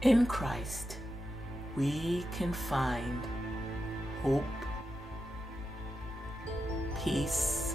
In Christ, we can find hope, peace,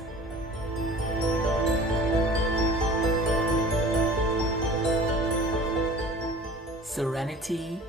serenity,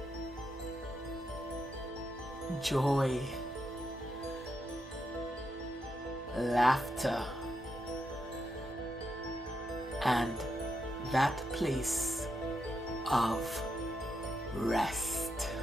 joy, laughter, and that place of rest.